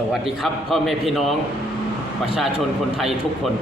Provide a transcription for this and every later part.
สวัสดีครับ พ่อแม่พี่น้องประชาชนคนไทยทุกคน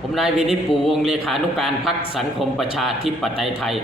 ผมนายวินิจปูวงศ์เลขานุกการพักสังคมประชาธิปไตยไทย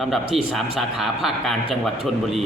ลำดับที่ 3 สาขาภาคกลางจังหวัดชนบุรี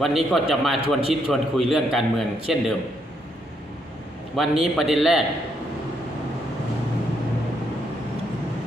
วันนี้ก็จะมาชวนคิดชวนคุยเรื่องการเมืองเช่นเดิม วันนี้ประเด็นแรก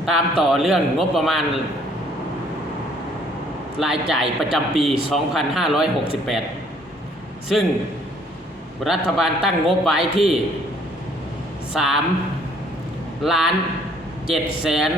ตามต่อเรื่องงบประมาณ รายจ่ายประจำปี 2568 ซึ่งรัฐบาลตั้งงบไว้ที่ 3 ล้าน7แสน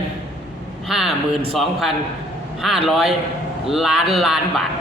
52,500 ล้านล้านบาท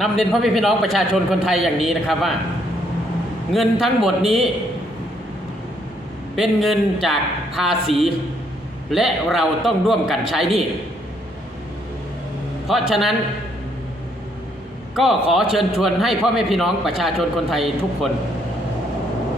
นำเรียนพ่อแม่พี่น้องประชาชนคนไทยอย่างนี้นะครับว่า เงินทั้งหมดนี้ เป็นเงินจากภาษี และเราต้องร่วมกันใช้นี่ เพราะฉะนั้นก็ขอเชิญชวนให้พ่อแม่พี่น้องประชาชนคนไทยทุกคน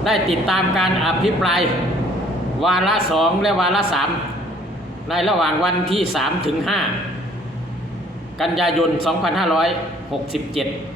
ได้ติดตามการอภิปรายวาระสองและวาระสามในระหว่างวันที่ 3 ถึง 5 กันยายน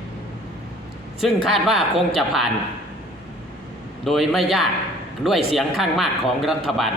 2567 ซึ่งคาดว่าคงจะผ่าน โดยไม่ยากด้วยเสียงข้างมากของรัฐบาล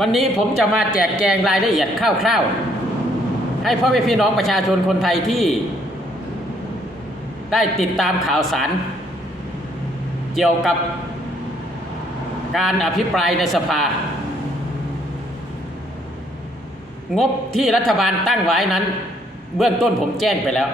วันนี้ผมจะมาแจกแจงรายละเอียดคร่าวๆ ให้พ่อแม่พี่น้องประชาชนคนไทยที่ได้ติดตามข่าวสาร เกี่ยวกับการอภิปรายในสภา งบที่รัฐบาลตั้งไว้นั้น เบื้องต้นผมแจ้งไปแล้ว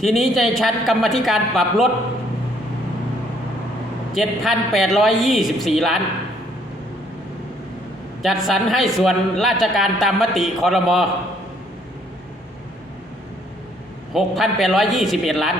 ทีนี้ในชั้นกรรมธิการปรับลด 7,824 ล้าน จัดสรรให้ส่วนราชการตามมติคอรมอ6,821 ล้าน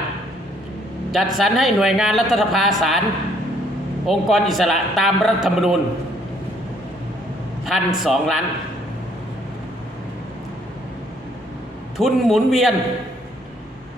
จัดสรรให้หน่วยงานรัฐสภาศาลองค์กรอิสระตามรัฐธรรมนูญพันสองล้าน ทุนหมุนเวียน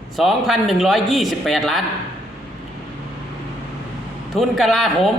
2,128 ล้าน ทุนกลาโหม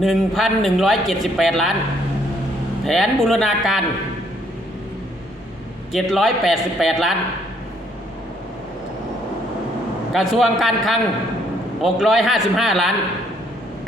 1,178 ล้าน แผนบูรณาการ 788 ล้าน กระทรวงการคลัง 655 ล้าน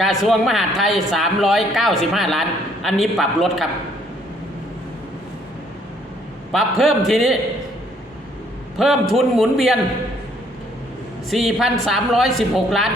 กระทรวงมหาดไทย 395 ล้าน อันนี้ปรับลดครับ ปรับเพิ่มทีนี้ เพิ่มทุนหมุนเวียน 4,316 ล้าน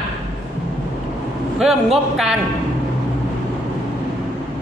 เพิ่มงบกลาง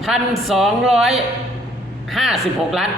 1,256ล้าน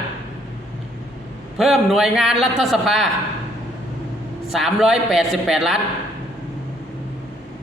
เพิ่มหน่วยงานรัฐสภา388ล้าน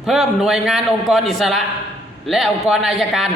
เพิ่มหน่วยงานองค์กรอิสระ และองค์กรอายการ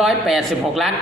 386ล้าน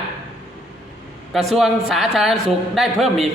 กระทรวงสาธารณสุขได้เพิ่มอีก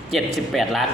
378ล้าน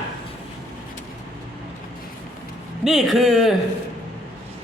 นี่คือ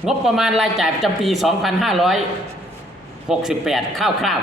งบประมาณรายจ่ายประจำปี 68 คร่าว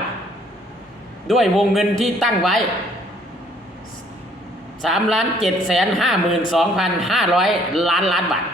ๆ ด้วยวงเงินที่ตั้งไว้3ล้าน7แสน52,500 ล้านล้านบาท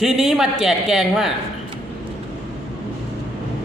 ทีนี้มาแจกแจงว่า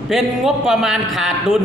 เป็นงบประมาณขาดดุล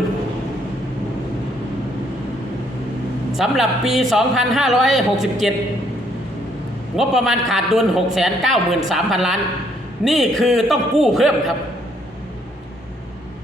สำหรับปี 2567 งบประมาณขาดดุล 693,000 ล้าน นี่คือต้องกู้เพิ่มครับ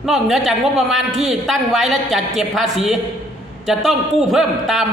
นอกเหนือจากงบประมาณที่ตั้งไว้และจัดเก็บภาษี จะต้องกู้เพิ่มตาม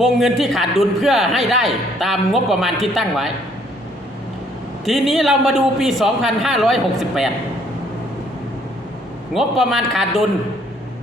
วงเงินที่ขาดดุลเพื่อให้ได้ตามงบประมาณที่ตั้งไว้ ทีนี้เรามาดูปี 2568 งบประมาณขาดดุล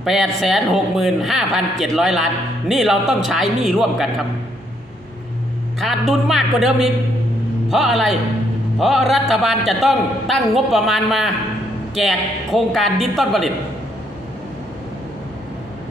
865,700 ล้าน นี่เราต้องใช้หนี้ร่วมกันครับ ขาดดุลมากกว่าเดิมอีก เพราะอะไร เพราะรัฐบาลจะต้องตั้งงบประมาณมาแจกโครงการดิจิตอลผลิต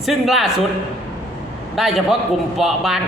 ซึ่งล่าสุดได้เฉพาะกลุ่มเปราะบาง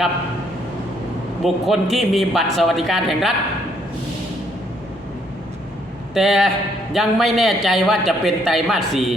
กับบุคคลที่มีบัตรสวัสดิการแห่งรัฐ แต่ยังไม่แน่ใจว่าจะเป็นไตรมาสสี่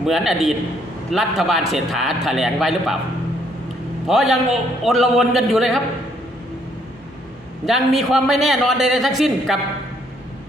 เหมือนอดีตรัฐบาลเศรษฐาแถลงไว้หรือเปล่า เพราะยังอดละวนกันอยู่เลยครับ ยังมีความไม่แน่นอนใดๆทั้งสิ้นกับ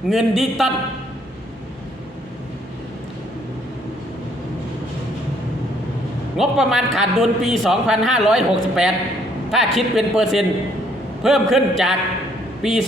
เงินดิจิตอลงบประมาณขาดดุลปี 2568 ถ้าคิดเป็นเปอร์เซ็นต์ เพิ่มขึ้นจากปี 2567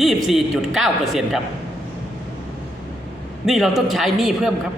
24.9%ครับ นี่เราต้องใช้หนี้เพิ่มครับ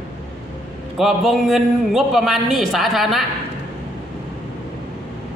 กอบวงเงินงบประมาณหนี้สาธารณะ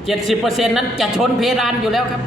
70%นั้นจะชนเพดานอยู่แล้วครับ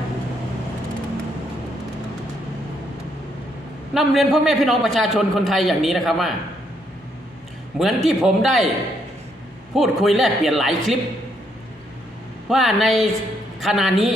นำเรียนพ่อแม่พี่น้องประชาชนคนไทยอย่างนี้นะครับว่า เหมือนที่ผมได้พูดคุยแลกเปลี่ยนหลายคลิป ว่าในขณะนี้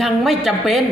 ยังไม่จำเป็น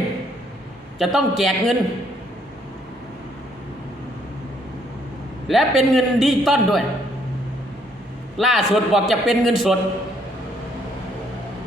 จะต้องแจกเงิน และเป็นเงินดิจิตอลด้วย ล่าสุดบอกจะเป็นเงินสด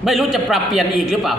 ไม่รู้จะปรับเปลี่ยนอีกหรือเปล่า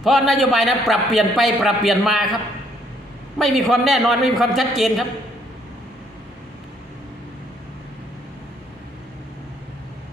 เพราะนโยบายนั้นปรับเปลี่ยนไปปรับเปลี่ยนมาครับ ไม่มีความแน่นอนไม่มีความชัดเจนครับ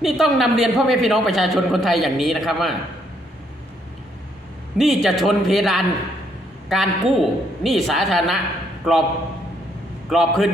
นี่ต้องนำเรียนพ่อแม่พี่น้องประชาชนคนไทยอย่างนี้นะครับว่า นี่จะชนเพดานการกู้หนี้สาธารณะกรอบกรอบคืน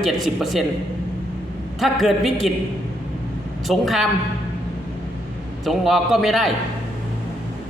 70%ถ้าเกิดวิกฤต สงครามส่งออกก็ไม่ได้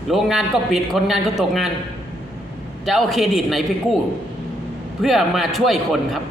โรงงานก็ปิดคนงานก็ตกงาน จะเอาเครดิตไหนไปกู้ เพื่อมาช่วยคนครับ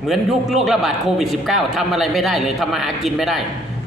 เหมือนยุคโรคระบาดโควิด -19 ทำอะไรไม่ได้เลยทำมาหากินไม่ได้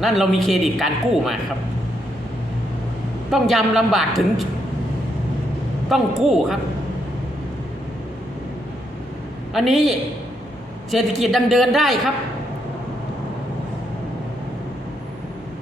นั่นเรามีเครดิตการกู้มาครับ ต้องยำลำบากถึง ต้องกู้ครับ อันนี้ เศรษฐกิจดังเดินได้ครับ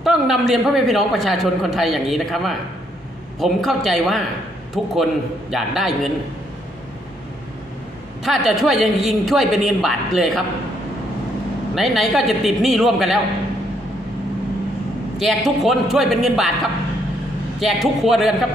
ต้องนำเรียนพ่อแม่พี่น้องประชาชนคนไทยอย่างนี้นะครับว่า ผมเข้าใจว่าทุกคนอยากได้เงิน ถ้าจะช่วยยังยิงช่วยเป็นเงินบาทเลยครับ ไหนๆก็จะติดหนี้ร่วมกันแล้ว แจกทุกคนช่วยเป็นเงินบาทครับ แจกทุกครัวเรือนครับ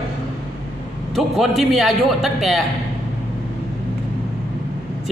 ทุกคนที่มีอายุตั้งแต่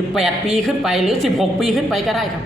18 ปีขึ้นไปหรือ 16 ปีขึ้นไปก็ได้ครับ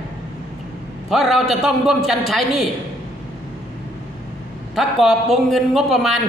เพราะเราจะต้องร่วมกันใช้นี้ถ้ากอบวงเงินงบประมาณ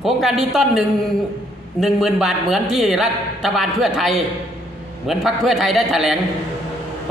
โครงการดิจิตอลหนึ่งหนึ่งหมื่นบาทเหมือนที่รัฐบาลเพื่อไทย เหมือนพรรคเพื่อไทยได้แถลง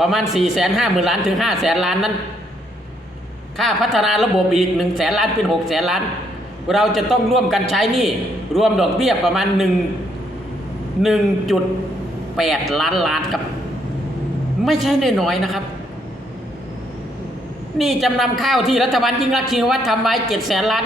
ประมาณ4ี่แสนห้าหมื่นล้านถึงห้าแสนล้านนั้น ค่าพัฒนาระบบอีก1นึ่งแสนล้านเป็น6แสนล้าน เราจะต้องร่วมกันใช้นี้รวมดอกเบี้ยประมาณ1 1.8ล้านล้านครับ ไม่ใช่น้อยๆนะครับ นี่จำนำข้าวที่รัฐบาลยิ่งรักชินวัตรทำไว้เจ็ดแสนล้าน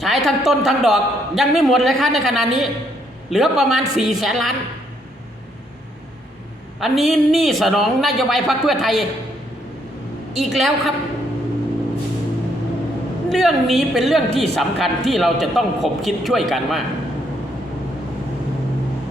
ใช้ทั้งต้นทั้งดอก ยังไม่หมดเลยครับในขณะนี้ เหลือประมาณ4ี่แสนล้าน อันนี้นี่สนองนโยบายพรรคเพื่อไทย อีกแล้วครับ เรื่องนี้เป็นเรื่องที่สำคัญที่เราจะต้องขบคิดช่วยกันว่า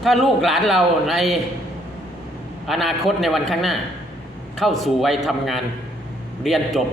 ถ้าลูกหลานเราในอนาคตในวันข้างหน้า เข้าสู่วัยทำงานเรียนจบ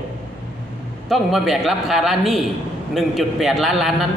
ต้องมาแบกรับภาระหนี้ 1.8 ล้านล้านนั้น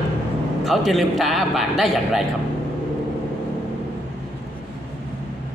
เขาจะลืมตาอาปากได้อย่างไรครับ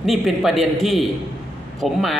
นี่เป็นประเด็นที่ผมมา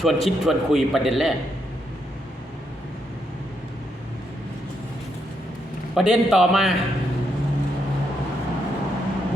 ชวนคิดชวนคุยประเด็นแรก ประเด็นต่อมา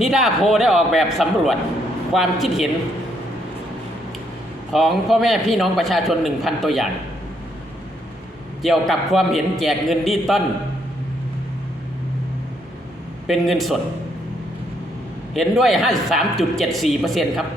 นิดาโพได้ออกแบบสำรวจความคิดเห็น ของพ่อแม่พี่น้องประชาชน 1,000 ตัวอย่าง เกี่ยวกับความเห็นแจกเงินดิจิตอลเป็นเงินสด เห็นด้วย 53.74%ครับ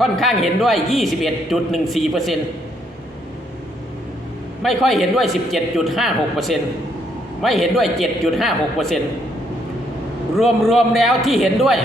ค่อนข้างเห็นด้วย 21.14%ไม่ค่อยเห็นด้วย 17.56%ไม่เห็นด้วย 7.56% รวมรวมแล้วที่เห็นด้วย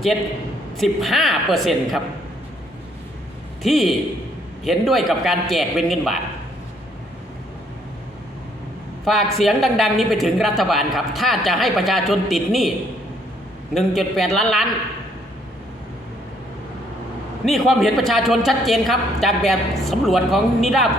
75%ครับ ที่เห็นด้วยกับการแจกเป็นเงินบาท ฝากเสียงดัง ๆ นี้ไปถึงรัฐบาลครับ ถ้าจะให้ประชาชนติดหนี้ 1.8 ล้านล้านนี่ความเห็นประชาชนชัดเจนครับ จากแบบสำรวจของนิดาโพ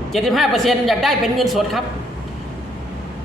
75%อยากได้เป็นเงินสดครับ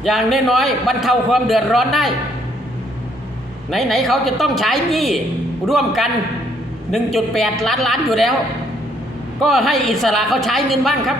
อย่างน้อยๆบรรเทาความเดือดร้อนได้ ไหนๆเขาจะต้องใช้หนี้ร่วมกัน 1.8 ล้านล้านอยู่แล้ว ก็ให้อิสระเขาใช้เงินบ้างครับ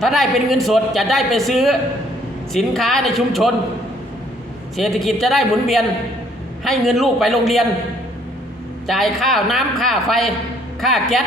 ถ้าได้เป็นเงินสดจะได้ไปซื้อสินค้าในชุมชน เศรษฐกิจจะได้หมุนเวียน ให้เงินลูกไปโรงเรียน จ่ายข้าวน้ำค่าไฟ ค่าแก๊ส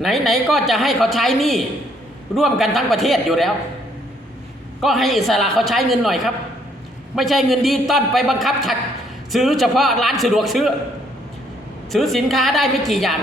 ไหนๆก็จะให้เขาใช้หนี้ ร่วมกันทั้งประเทศอยู่แล้ว ก็ให้อิสระเขาใช้เงินหน่อยครับ ไม่ใช่เงินดีต้อนไปบังคับฉักซื้อเฉพาะร้านสะดวกซื้อ ซื้อสินค้าได้ไม่กี่อย่าง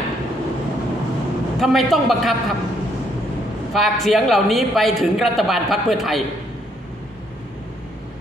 ทำไมต้องบังคับครับ ฝากเสียงเหล่านี้ไปถึงรัฐบาลพรรคเพื่อไทย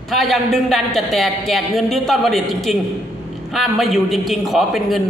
ถ้ายังดึงดันจะแตกแจกเงินดิจิตอลวอลเล็ตจริง ๆ ห้ามไม่อยู่จริง ๆ ขอเป็นเงิน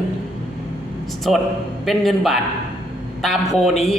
สดเป็นเงินบาทตามโพนี้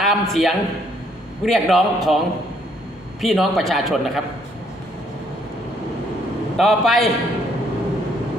ตามเสียงเรียกร้องของพี่น้องประชาชนนะครับ ต่อไป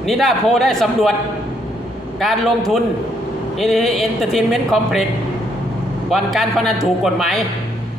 นิดาโพได้สำรวจการลงทุนเอนเตอร์เทนเมนต์คอมเพล็กซ์บ่อนการพนันถูกกฎหมาย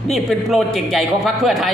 นี่เป็นโปรเจกต์ใหญ่ของพรรคเพื่อไทย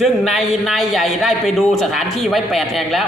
ซึ่งนายนายใหญ่ได้ไปดูสถานที่ไว้ 8 แห่งแล้ว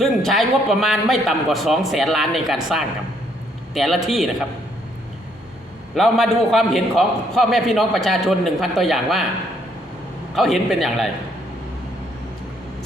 ซึ่งใช้งบประมาณไม่ต่ำกว่า2แสนล้านในการสร้างครับ แต่ละที่นะครับ เรามาดูความเห็นของพ่อแม่พี่น้องประชาชน1,000ตัวอย่างว่า เขาเห็นเป็นอย่างไร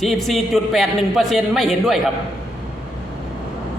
44.81%ไม่เห็นด้วยครับ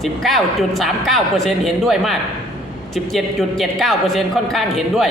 19.39%เห็นด้วยมาก 17.79%ค่อนข้างเห็นด้วย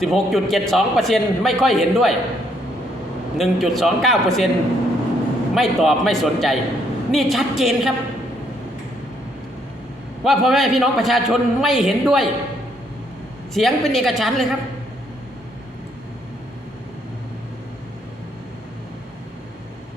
16.72%ไม่ค่อยเห็นด้วย 1.29%ไม่ตอบไม่สนใจ นี่ชัดเจนครับ ว่าพ่อแม่พี่น้องประชาชนไม่เห็นด้วย เสียงเป็นเอกฉันเลยครับ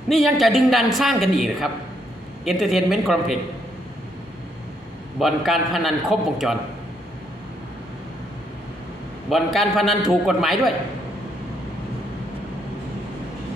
นี่ยังจะดึงดันสร้างกันอีกนะครับ Entertainment Complex บ่อนการพนันครบวงจรบ่อนการพนันถูกกฎหมายด้วย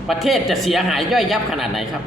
ประเทศจะเสียหายย่อยยับขนาดไหนครับ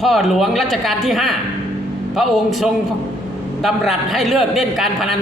พ่อหลวงรัชกาลที่ห้าพระองค์ทรงดำรัสให้เลิกเล่นการพนัน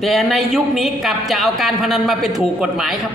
แต่ในยุคนี้กลับจะเอาการพนันมาเป็นถูกกฎหมายครับ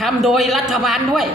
ทำโดยรัฐบาลด้วย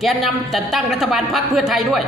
แกนนำจัดตั้งรัฐบาลพรรคเพื่อไทยด้วย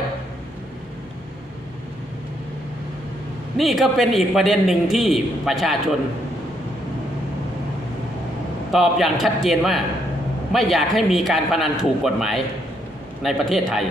นี่ก็เป็นอีกประเด็นหนึ่งที่ประชาชน ตอบอย่างชัดเจนว่า ไม่อยากให้มีการพนันถูกกฎหมายในประเทศไทย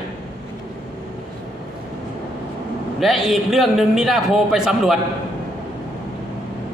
และอีกเรื่องหนึ่งนิดาโพไปสำรวจ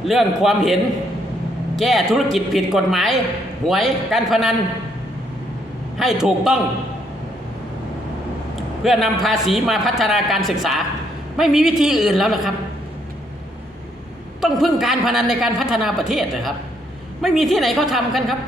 เรื่องความเห็นแก้ธุรกิจผิดกฎหมาย หวยการพนัน ให้ถูกต้อง เพื่อนำภาษีมาพัฒนาการศึกษา ไม่มีวิธีอื่นแล้วนะครับ ต้องพึ่งการพนันในการพัฒนาประเทศนะครับ ไม่มีที่ไหนเขาทำกันครับ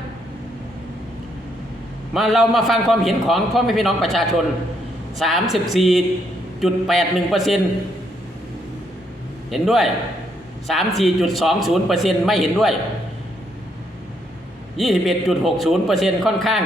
มาเรามาฟังความเห็นของพ่อแม่พี่น้องประชาชน 34.81%เห็นด้วย 34.20%ไม่เห็นด้วย 21.60%ค่อนข้าง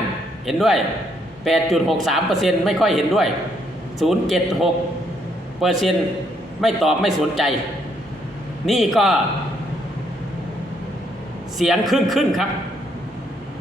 เห็นด้วย 8.63%ไม่ค่อยเห็นด้วย 0.76%ไม่ตอบไม่สนใจ นี่ก็ เสียงครึ่งครึ่งครับ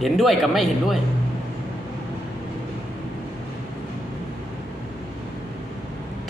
เห็นด้วยกับไม่เห็นด้วย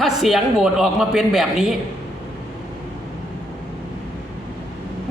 ถ้าเสียงโหวตออกมาเป็นแบบนี้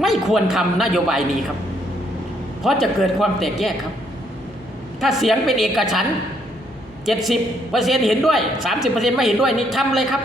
ไม่ควรทำนโยบายนี้ครับ เพราะจะเกิดความแตกแยกครับ ถ้าเสียงเป็นเอกฉันท์70%เห็นด้วย 30%ไม่เห็นด้วยนี่ทำเลยครับ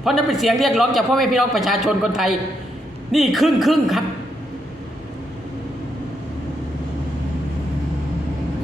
เพราะนั่นเป็นเสียงเรียกร้องจากพ่อแม่พี่น้องประชาชนคนไทย นี่ครึ่งครึ่งครับ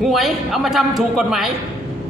หวยเอามาทำถูกกฎหมาย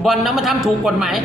บอลเอามาทำถูกกฎหมาย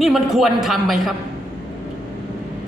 นี่มันควรทำไหมครับ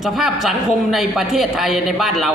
สภาพสังคมในประเทศไทยในบ้านเรา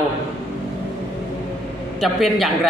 จะเป็นอย่างไร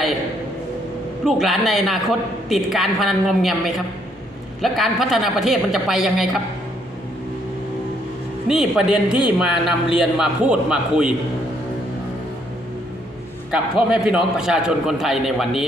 ลูกหลานในอนาคตติดการพนันงอมแงมไหมครับ และการพัฒนาประเทศมันจะไปยังไงครับ นี่ประเด็นที่มานำเรียนมาพูดมาคุย กับพ่อแม่พี่น้องประชาชนคนไทยในวันนี้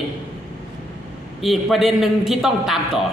อีกประเด็นหนึ่งที่ต้องตามต่อ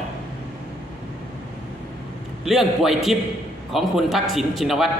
เรื่องป่วยทิพย์ของคุณทักษิณชินวัตร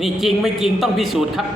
นี่จริงไม่จริงต้องพิสูจน์ครับ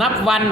นับวัน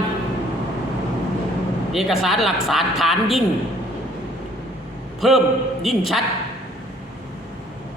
เอกสารหลักฐานฐานยิ่ง เพิ่มยิ่งชัด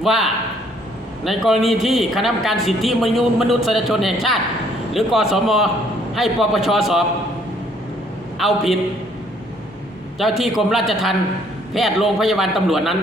ว่าในกรณีที่คณะกรรมการสิทธิมนุษยมนุษยชนแห่งชาติ หรือกสมให้ปปชสอบ เอาผิด เจ้าที่กรมราชทัณฑ์แพทย์โรงพยาบาลตำรวจนั้น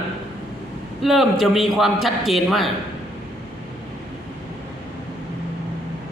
เริ่มจะมีความชัดเจนมาก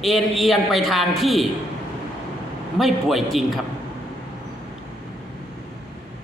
เอ็นเอียงไปทางที่ไม่ป่วยจริงครับ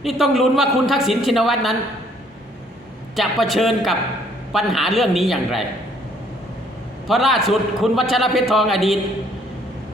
นี่ต้องลุ้นว่าคุณทักษิณชินวัตรนั้น จะะเผชิญกับปัญหาเรื่องนี้อย่างไร เพราะล่าสุดคุณวัชรเพชรทองอดีต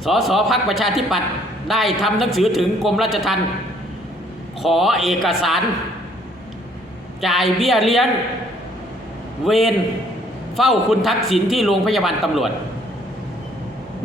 สสพักประชาธิปัตย์ได้ทำหนังสือถึงกรมราชทัณฑ์ขอเอกสาร จ่ายเบี้ยเลี้ยง เวรเฝ้าคุณทักษิณที่โรงพยาบาลตำรวจ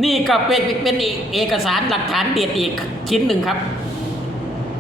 นี่ก็เป็นเป็นเอกสารหลักฐานเด็ดอีกชิ้นหนึ่งครับ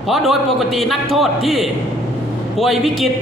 เพราะโดยปกตินักโทษที่ป่วยวิกฤต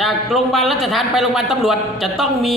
จากโรงพยาบาลราชทัณฑ์ไปโรงพยาบาลตำรวจ จะต้องมี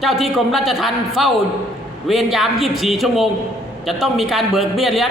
เจ้าที่กรมราชทัณฑ์เฝ้าเวรยาม 24 ชั่วโมง จะต้องมีการเบิกเบี้ยเลี้ยง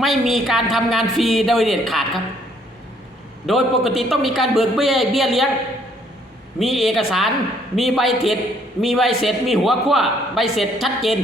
ไม่มีการทำงานฟรีโดยเด็ดขาดครับ โดยปกติต้องมีการเบิกเบี้ยเบี้ยเลี้ยง มีเอกสาร มีใบเสร็จมีใบเสร็จ มีหัวขั้วใบเสร็จชัดเจน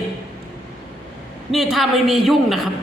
นี่ถ้าไม่มียุ่งนะครับ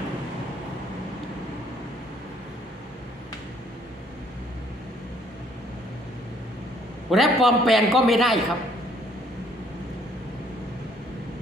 และปลอมแปลงก็ไม่ได้ครับ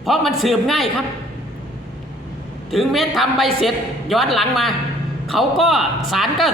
เพราะมันสืบง่ายครับ ถึงแม้ทำใบเสร็จย้อนหลังมา เขาก็ศาลก็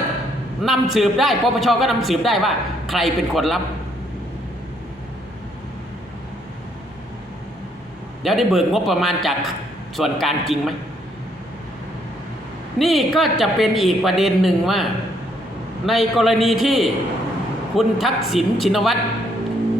นำสืบได้ปปชก็นำสืบได้ว่า ใครเป็นคนรับ เดี๋ยวได้เบิกงบประมาณจากส่วนการจริงไหม นี่ก็จะเป็นอีกประเด็นหนึ่งว่า ในกรณีที่คุณทักษิณชินวัตร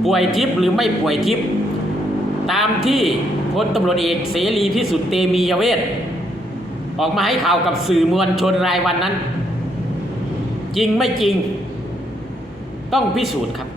ป่วยทิพย์หรือไม่ป่วยทิพย์ตามที่พลตำรวจเอกเสรีพิสุทธิ์เตมียเวทออกมาให้ข่าวกับสื่อมวลชนรายวันนั้น จริงไม่จริง ต้องพิสูจน์ครับ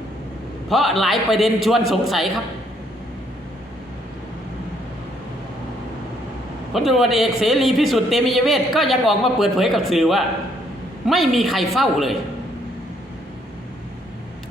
เพราะหลายประเด็นชวนสงสัยครับ ลตำรวจเอกเสรีพิสุทธิ์เตมียเวทก็ยังออกมาเปิดเผยกับสื่อว่า ไม่มีใครเฝ้าเลย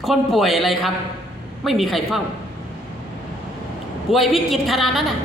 คนป่วยอะไรครับ ไม่มีใครเฝ้า ป่วยวิกฤตขนาดนั้นน่ะ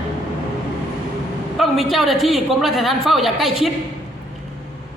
ต้องมีเจ้าหน้าที่กรมราชทัณฑ์เฝ้าอย่างใกล้ชิด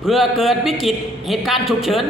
เพื่อเกิดวิกฤตเหตุการณ์ฉุกเฉิน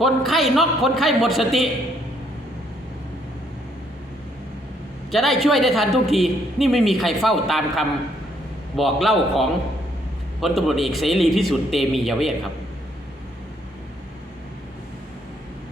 คนไข้นอกคนไข้หมดสติ จะได้ช่วยได้ทันทุกที นี่ไม่มีใครเฝ้าตามคำ บอกเล่าของพลตำรวจเอกเสรีพิสุทธิ์เตมียเวทครับ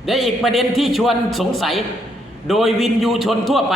และอีกประเด็นที่ชวนสงสัย โดยวินยูชนทั่วไป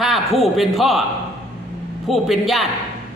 ถ้าผู้เป็นพ่อ ผู้เป็นญาติ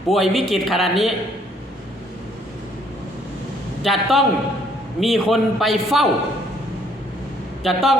ป่วยวิกฤตขนาดนี้ จะต้องมีคนไปเฝ้า จะต้อง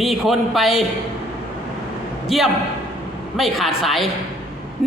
มีคนไปเยี่ยมไม่ขาดสาย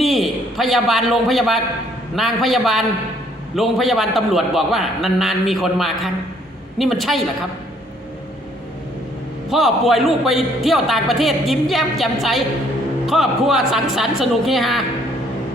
นี่พยาบาลโรงพยาบาล นางพยาบาลโรงพยาบาลตำรวจบอกว่านานๆมีคนมาครั้ง นี่มันใช่เหรอครับ พ่อป่วยลูกไปเที่ยวต่างประเทศยิ้มแย้มแจ่มใสครอบครัวสังสรรค์สนุกเฮฮา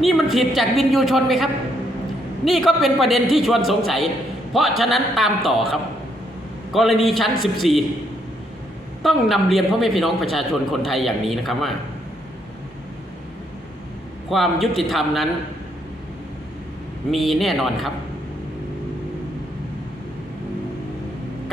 นี่มันผิดจากวินยูชนไหมครับ นี่ก็เป็นประเด็นที่ชวนสงสัย เพราะฉะนั้นตามต่อครับ กรณีชั้น 14 ต้องนำเรียนพ่อแม่พี่น้องประชาชนคนไทยอย่างนี้นะครับว่า ความยุติธรรมนั้น มีแน่นอนครับ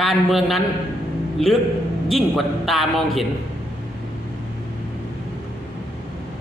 การเมืองนั้นลึกยิ่งกว่าตามองเห็น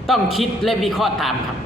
ต้องคิดและวิเคราะห์ตามครับ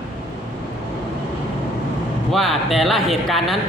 ว่าแต่ละเหตุการณ์นั้น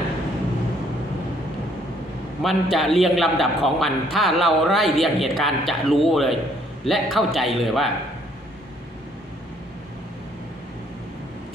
มันจะเรียงลำดับของมัน ถ้าเราไล่เรียงเหตุการณ์จะรู้เลย และเข้าใจเลยว่า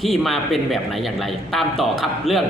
ที่มาเป็นแบบไหนอย่างไร ตามต่อครับเรื่อง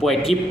ป่วยทิพย์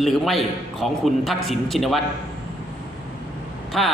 หรือไม่ของคุณทักษิณชินวัตร ถ้า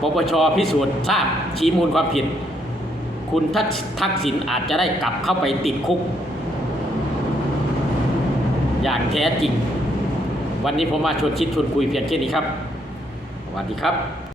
ปปชพิสูจน์ทราบชี้มูลความผิด คุณทักทักษิณอาจจะได้กลับเข้าไปติดคุก อย่างแท้จริง วันนี้ผมมาชวนคิดชวนคุยเพียงแค่นี้ครับ สวัสดีครับ